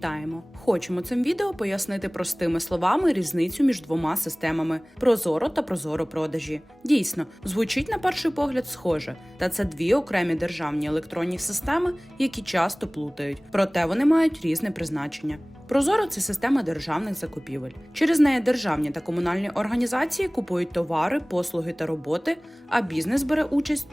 Вітаємо! Хочемо цим відео пояснити простими словами різницю між двома системами Прозоро та Прозоро продажі. Дійсно, звучить на перший погляд схоже, та це дві окремі державні електронні системи, які часто плутають, проте вони мають різне призначення. Прозоро це система державних закупівель. Через неї державні та комунальні організації купують товари, послуги та роботи, а бізнес бере участь в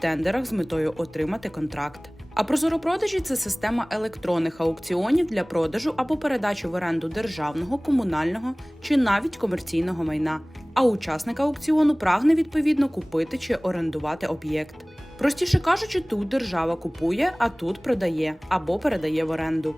тендерах з метою отримати контракт. А прозоропродажі це система електронних аукціонів для продажу або передачі в оренду державного, комунального чи навіть комерційного майна. А учасник аукціону прагне відповідно купити чи орендувати об'єкт. Простіше кажучи, тут держава купує, а тут продає або передає в оренду.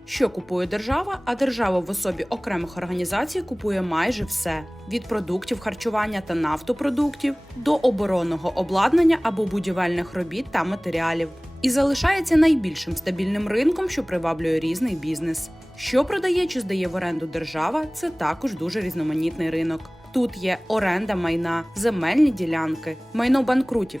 Що купує держава? А держава в особі окремих організацій купує майже все: від продуктів харчування та нафтопродуктів до оборонного обладнання або будівельних робіт та матеріалів. І залишається найбільшим стабільним ринком, що приваблює різний бізнес. Що продає чи здає в оренду держава, це також дуже різноманітний ринок. Тут є оренда майна, земельні ділянки, майно банкрутів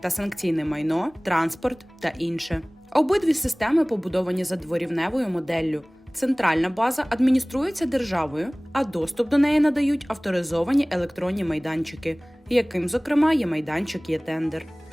та санкційне майно, транспорт та інше. Обидві системи побудовані за дворівневою моделлю. Центральна база адмініструється державою, а доступ до неї надають авторизовані електронні майданчики, яким, зокрема, є майданчик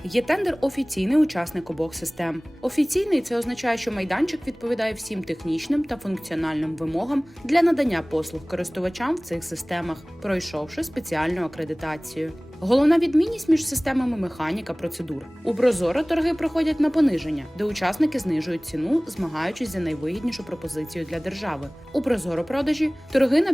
«Є-тендер». «Є-тендер» – офіційний учасник обох систем. Офіційний це означає, що майданчик відповідає всім технічним та функціональним вимогам для надання послуг користувачам в цих системах, пройшовши спеціальну акредитацію. Головна відмінність між системами механіка процедур. У Прозоро торги проходять на пониження, де учасники знижують ціну, змагаючись за найвигіднішу пропозицію для держави. У Прозоро продажі торги на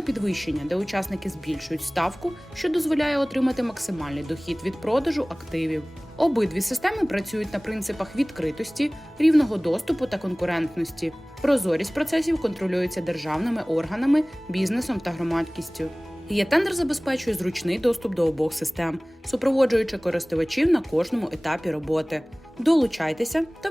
підвищення, де учасники збільшують ставку, що дозволяє отримати максимальний дохід від продажу активів. Обидві системи працюють на принципах відкритості, рівного доступу та конкурентності. Прозорість процесів контролюється державними органами, бізнесом та громадськістю. Є-тендер забезпечує зручний доступ до обох систем, супроводжуючи користувачів на кожному етапі роботи. Долучайтеся та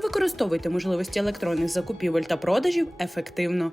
використовуйте можливості електронних закупівель та продажів ефективно.